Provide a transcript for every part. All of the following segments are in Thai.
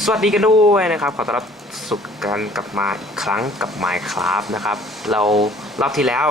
สวัสดีกันด้วยนะครับ ขอต้อนรับสู่การกลับมาอีกครั้งกับ Minecraft นะครับ เรารอบที่แล้ว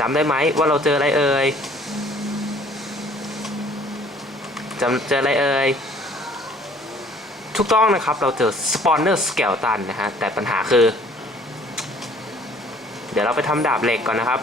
จำได้ไหมว่าเราเจออะไรเอ่ยจำเจออะไรเอ่ยถูกต้องนะครับเราเจอ Spawner Skeleton นะฮะ แต่ปัญหาคือ เดี๋ยวเราไปทำดาบเหล็กก่อนนะครับ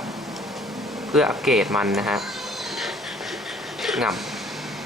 เพื่ออัปเกรดมันนะฮะง่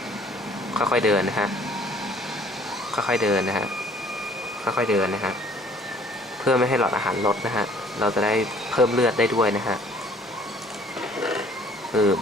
ำค่อยๆเดินนะฮะ ค่อยๆเดินนะฮะค่อยๆเดินนะฮะเพื่อไม่ให้หลอดอาหารลดนะฮะเราจะได้เพิ่มเลือดได้ด้วยนะฮะเพิ่ม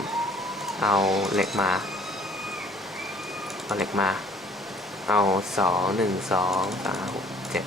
เอาเหล็กมาเอาเหล็กมา เอาสองหนึ่งสองสามหกเจ็ด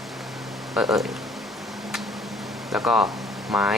เออเออแล้วก็ไม้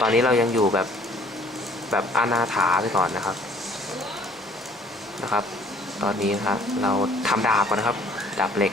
ตอนนี้เรายังอยู่แบบแบบอานาถาไปก่อนนะครับนะครับ ตอนนี้นะครับเราทำดาบก่อนนะครับ ดาบเหล็ก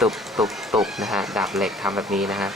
ตุบตุบตุบนะฮะดาบเหล็กทำแบบนี้นะฮะ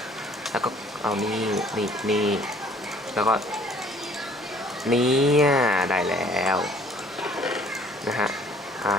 แล้วก็เอานี่นี่นี่แล้วก็นี่ได้แล้วนะฮะอ่า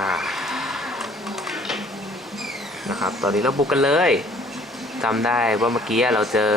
นะครับ ตอนนี้เราบุกกันเลยจำได้ว่าเมื่อกี้เราเจอ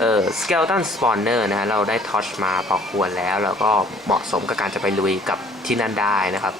เออ skeleton spawner นะฮะ เราได้ทอชมาพอควรแล้ว แล้วก็เหมาะสมกับการจะไปลุยกับที่นั่นได้นะครับ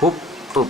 ปุ๊บปุ๊บ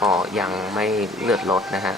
อ๋อยังไม่เลือดลดนะฮะ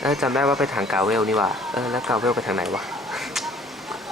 เออจำได้ว่าไปทางกาเวลนี่ว่าเออแล้วกาเวลไปทางไหนวะ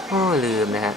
โอ้ลืมนะฮะ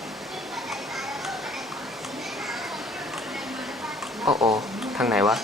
โอ้โอทางไหนวะ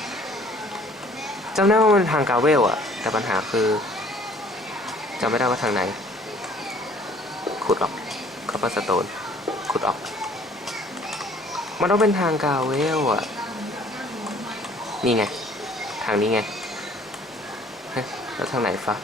จำได้ว่ามันทางกาเวลอะแต่ปัญหาคือจำไม่ได้ว่าทางไหน ขุดออกคัพเปอร์สโตนขุดออก มันต้องเป็นทางกาเวลอะ นี่ไง ทางนี้ไงแล้วทางไหนฟะ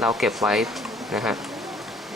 เราเก็บไว้นะฮะ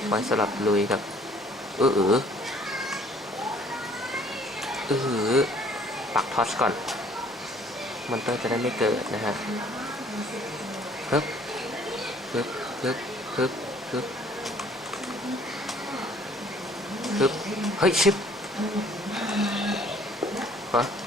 ไว้สำหรับลุยกับเออเออเออหือปักทอชก่อน มันเตอร์จะได้ไม่เกิดนะฮะฮึบฮึบฮึบฮึบฮึบฮึบเฮ้ยชิปวะ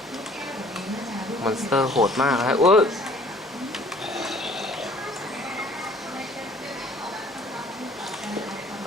มอนสเตอร์โหดมากฮะโอ้ย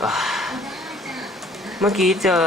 อ่าเมื่อกี้เจอ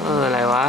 เออ อะไรวะ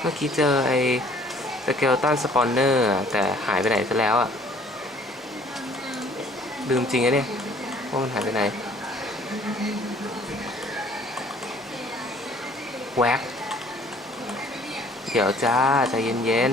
เมื่อกี้เจอไอ้สเกลตันสปอนเนอร์แต่หายไปไหนซะแล้วอะลืมจริงอะเนี่ย ว่ามันหายไปไหน แวกเดี๋ยวจ้าใจเย็น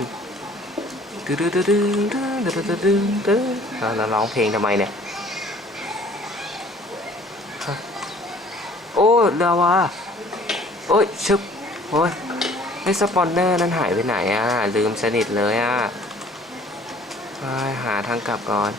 ๆดึ๊ดดึ๊ดดึ๊ดดึ๊ดดึ๊ดดึ๊ดดึ๊ดเราร้องเพลงทำไมเนี่ยโอ้เรืาวาโอ้ยชึบโอ้ยไอสปอนเนอร์นั้นหายไปไหนอะ ลืมสนิทเลยอะหาทางกลับก่อน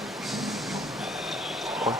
โอ้ย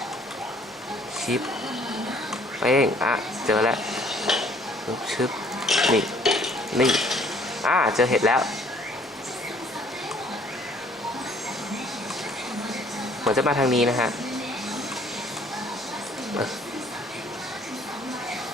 ชิปเป้งอะ เจอแล้วชึบ นี่ นี่ อ่า เจอเห็ดแล้วเหมือนจะมาทางนี้นะฮะ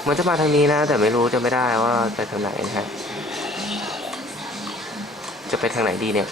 เหมือนจะมาทางนี้นะ แต่ไม่รู้จะไม่ได้ว่าไปทางไหนนะฮะ จะไปทางไหนดีเนี่ย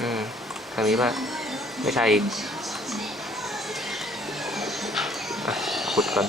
อืม ทางนี้ปะไม่ใช่อีก อะ ขุดก่อน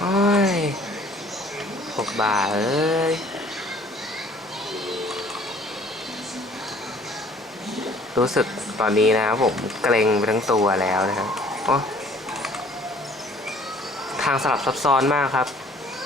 โอ้ยพวกบ้าเอ้ยรู้สึกตอนนี้นะครับผมเกรงไปทั้งตัวแล้วนะครับโอ้ทางสลับซับซ้อนมากครับ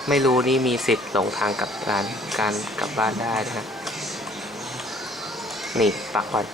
ไม่รู้นี่มีสิทธิ์หลงทางกลับการการกลับบ้านได้นะฮะนี่ปักก่อน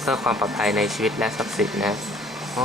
เพื่อความปลอดภัยในชีวิตและทรัพย์สินนะโอ้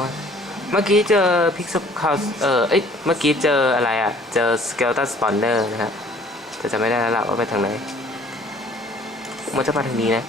เมื่อกี้เจอพิกซ์คาเออเอ้ยเมื่อกี้เจออะไรอะ เจอสเกลตันสปอนเนอร์นะฮะแต่จะไม่ได้แล้วล่ะว่าไปทางไหน มันจะมาทางนี้นะ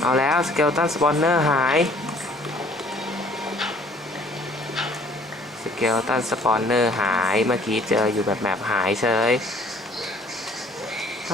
เอาแล้วสเกลตันสปอนเนอร์หายสเกลตันสปอนเนอร์หายเมื่อกี้เจออยู่แบบแมปหายเฉย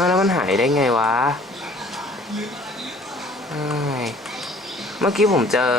แล้วมันหายได้ไงวะ เมื่อกี้ผมเจอ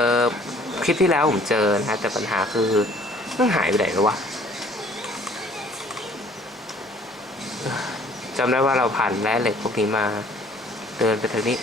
คลิปที่แล้วผมเจอนะแต่ปัญหาคือมันหายไปไหนแล้ววะจำได้ว่าเราผ่านแร่เหล็กพวกนี้มา เดินไปทางนี้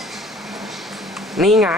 นี่ไง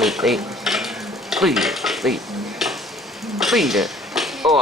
นี่นี่ตีตีตีเด้อโอ้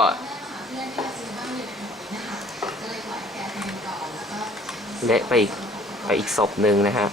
เละไปอีกไปอีกศพหนึ่งนะฮะ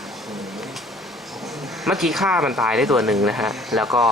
เมื่อกี้ฆ่ามันตายได้ตัวหนึ่งนะฮะ แล้วก็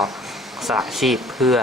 สละชีพเพื่อ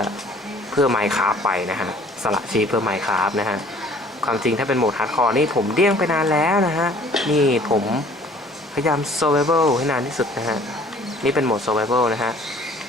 เพื่อไมค์คราฟไปนะฮะ สละชีพเพื่อไมค์คราฟนะฮะ ความจริงถ้าเป็นโหมดฮาร์ดคอร์นี่ผมเดี้ยงไปนานแล้วนะฮะ นี่ผมพยายาม survival ให้นานที่สุดนะฮะ นี่เป็นโหมด survival นะฮะ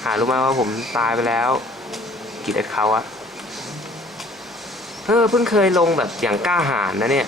หารู้ไหมว่าผมตายไปแล้วกี่เอ็ดเขาอะเออเพิ่งเคยลงแบบอย่างกล้าหาญนะเนี่ย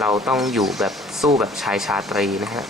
เราต้องอยู่แบบสู้แบบชายชาตรีนะฮะ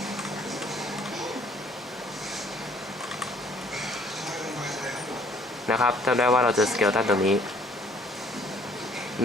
นะครับจำได้ว่าเราเจอสเกลตันตรงนี้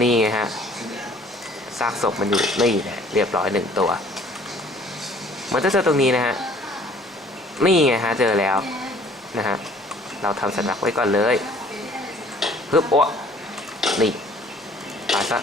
นี่ไงฮะซากศพมันอยู่นี่แหละเรียบร้อยหนึ่งตัว มันจะเจอตรงนี้นะฮะนี่ไงฮะเจอแล้วนะฮะเราทำสัญลักษณ์ไว้ก่อนเลยฮึบโอ้นี่ตายซะ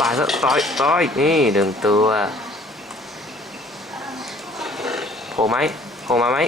ตาซะต่อยต่อยนี่หนึ่งตัวโผล่ไหมโผล่มาไหม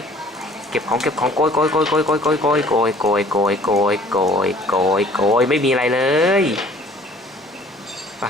เก็บของเก็บของโกยโกยโกยโกยโกยโกยโกยโกยโกยโกยโกยโกยโกยโกยไม่มีอะไรเลยไป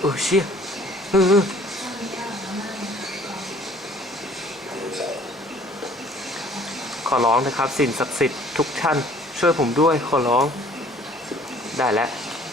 โอ้เชี่ยเออขอร้องนะครับสิ่งศักดิ์สิทธิ์ทุกท่าน ช่วยผมด้วยขอร้อง ได้แล้ว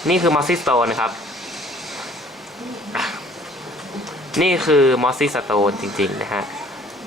นี่คือมอสซี่สโตนนะครับ นี่คือมอสซี่สโตนจริง ๆ นะฮะ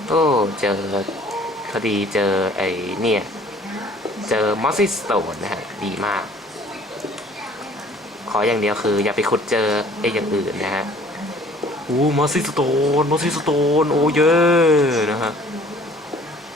โอ้เจอพอดีเจอไอ้เนี่ย เจอมอสซี่สโตนนะฮะ ดีมาก ขออย่างเดียวคือ อย่าไปขุดเจอไอ้อย่างอื่นนะฮะอู้มอสซี่สโตนมอสซี่สโตนโอเยอะนะฮะ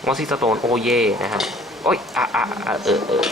มอสซี่สโตนโอเย่นะฮะ โอ้ยอะอะอะเออเออ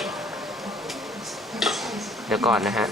เดี๋ยวก่อนนะฮะ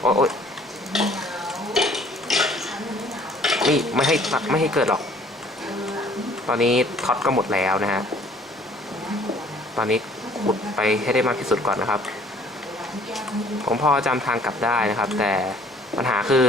โอ้ยนี่ไม่ให้ไม่ให้เกิดหรอก ตอนนี้ท็อตก็หมดแล้วนะฮะ ตอนนี้ขุดไปให้ได้มากที่สุดก่อนนะครับ ผมพอจำทางกลับได้นะครับ แต่ปัญหาคือ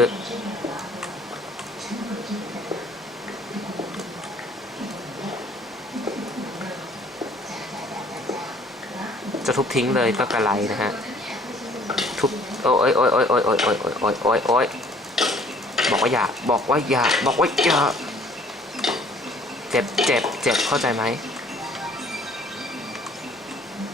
จะทุบทิ้งเลยก็กระไรนะฮะ ทุบ โอ้ยโอ้ยโอ้ยโอ้ยโอ้ยโอ้ยโอ้ยโอ้ยโอ้ยโอ้ยบอกว่าอย่า บอกว่าอย่า บอกว่าอย่า เจ็บเจ็บเจ็บเข้าใจไหม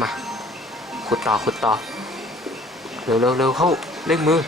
มา ขุดต่อ ขุดต่อ เร็วเร็วเร็วเข้าเร่งมือ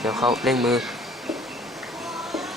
เร็วเข้าเร่งมือ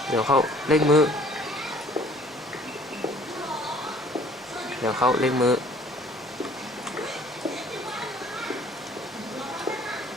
เร็วเข้าเร่งมือ เดี๋ยวเขาเล่งมือ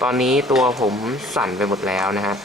ตอนนี้ตัวผมสั่นไปหมดแล้วนะฮะ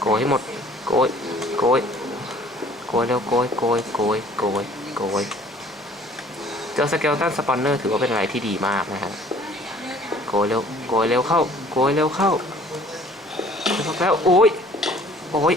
โกยให้หมด โกย โกย โกยแล้วโกย โกย โกย โกย โกย เจอสเกลตันสปอนเนอร์ถือว่าเป็นอะไรที่ดีมากนะฮะ โกยเร็ว โกยเร็วเข้า โกยเร็วเข้าแล้ว โอ้ย โอ้ย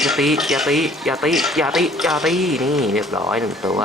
อย่าตีอย่าตีอย่าตีอย่าตีอย่าตีนี่เรียบร้อยหนึ่งตัว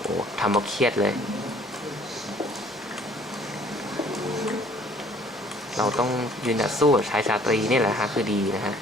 โอ้ทำเอาเครียดเลย เราต้องยืนสู้ชายชาตรีนี่แหละฮะคือดีนะฮะ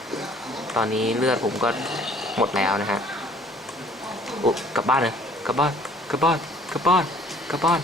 ตอนนี้เลือดผมก็หมดแล้วนะฮะอุยกลับบ้านเลยกลับบ้านกลับบ้านกลับบ้านกลับบ้าน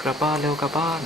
กลับบ้านเร็วกลับบ้าน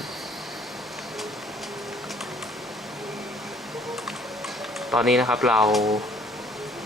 ตอนนี้นะครับเรา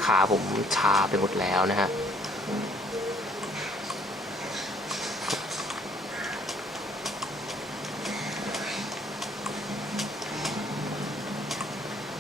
ขาผมชาไปหมดแล้วนะฮะ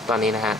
ตอนนี้นะฮะ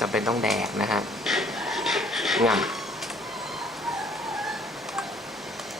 จะเป็นต้องแดกนะฮะงำ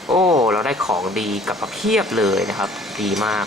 โอ้ เราได้ของดีกลับมาเพียบเลยนะครับ ดีมาก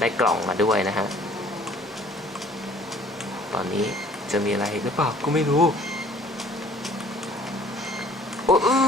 ได้กล่องมาด้วยนะฮะ ตอนนี้จะมีอะไรหรือเปล่าก็ไม่รู้อ้อื้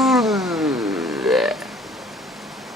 อ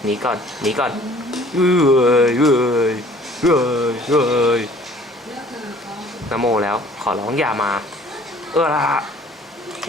หนีก่อนหนีก่อนเอ้ยเอ้ยเอ้ยเอ้ยนโมแล้ว ขอร้องอย่ามา เออละ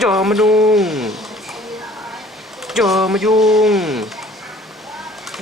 จอมาดุงจอมายุง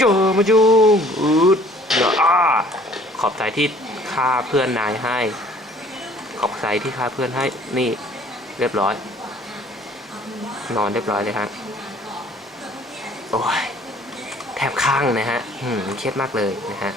จอมายุงอืดเดี๋ยวอ้าขอบใจที่ฆ่าเพื่อนนายให้ ขอบใจที่ฆ่าเพื่อนให้นี่เรียบร้อย นอนเรียบร้อยเลยฮะโอ้ยแทบข้างนะฮะอืมเครียดมากเลยนะฮะ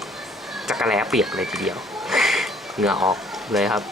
จักระแลเปียกเลยทีเดียว เหงื่อออกเลยครับ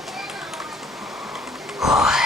โอ้ย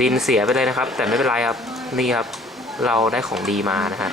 ดินเสียไปเลยนะครับ แต่ไม่เป็นไรครับ นี่ครับ เราได้ของดีมานะฮะ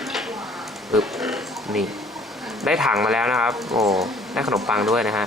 อึบนี่ ได้ถังมาแล้วนะครับ โอ้ได้ขนมปังด้วยนะฮะ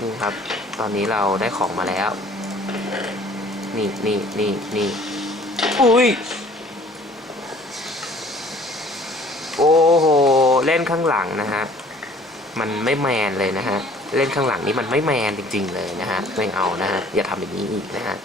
นี่ครับ ตอนนี้เราได้ของมาแล้ว นี่นี่นี่นี่อุ้ย โอ้โห เล่นข้างหลังนะฮะ มันไม่แมนเลยนะฮะ เล่นข้างหลังนี้มันไม่แมนจริง ๆ เลยนะฮะ ไม่เอานะฮะ อย่าทำอย่างนี้อีกนะฮะ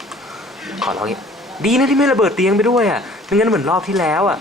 ขอร้องอย่างดีนะที่ไม่ระเบิดเตียงไปด้วยอะไม่งั้นเหมือนรอบที่แล้วอะ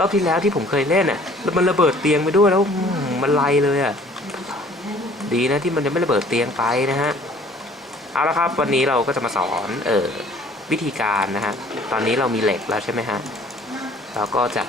รอบที่แล้วที่ผมเคยเล่นอะแล้วมันระเบิดเตียงไปด้วยแล้วมมันไลเลยอะ ดีนะที่มันยังไม่ระเบิดเตียงไปนะฮะ เอาละครับวันนี้เราก็จะมาสอนเออวิธีการนะฮะ ตอนนี้เรามีเหล็กแล้วใช่ไหมฮะ เราก็จะ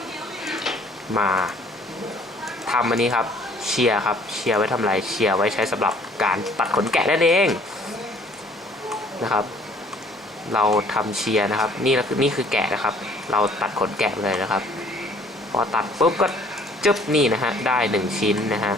มาทำอันนี้ครับ เชียร์ครับ เชียร์ไว้ทำอะไร เชียร์ไว้ใช้สำหรับการตัดขนแกะนั่นเองนะครับ เราทำเชียร์นะครับ นี่คือนี่คือแกะนะครับ เราตัดขนแกะเลยนะครับ พอตัดปุ๊บก็จึ๊บนี่นะฮะ ได้หนึ่งชิ้นนะฮะ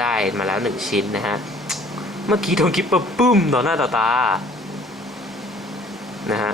ได้มาแล้วหนึ่งชิ้นนะฮะ เมื่อกี้โดนคลิปปะปุ้มต่อหน้าต่อตา นะฮะ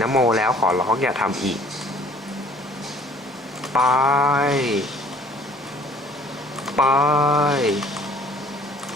นโมแล้วขอร้องอย่าทำอีก ไป ไป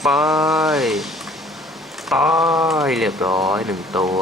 ไป ไป เรียบร้อยหนึ่งตัว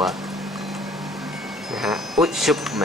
นะฮะ อุ๊ย ชุบแหม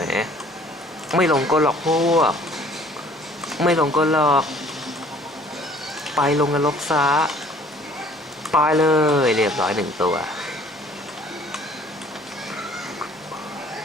ไม่ลงก็หลอกพวก ไม่ลงก็หลอก ไปลงกันลกซะไปเลยเรียบร้อยหนึ่งตัว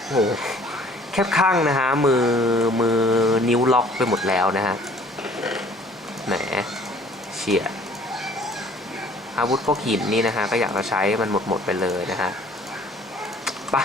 โอ้โหแคบข้างนะฮะ มือมือนิ้วล็อกไปหมดแล้วนะฮะแหมเฉียดอาวุธพวกหินนี่นะฮะ ก็อยากจะใช้มันหมดหมดไปเลยนะฮะไปะ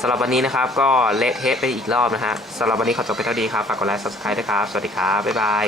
สำหรับวันนี้นะครับก็เละเทะไปอีกรอบนะฮะสำหรับวันนี้ขอจบไปเท่านี้ครับฝากกดไลค์ subscribe ด้วยครับ สวัสดีครับ บ๊ายบาย